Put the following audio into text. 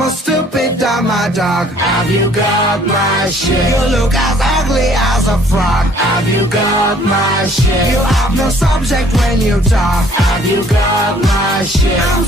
I'm a stupid dumb dog. Have you got my shit? You look as ugly as a frog. Have you got my shit? You have no subject when you talk. Have you got my shit? I'm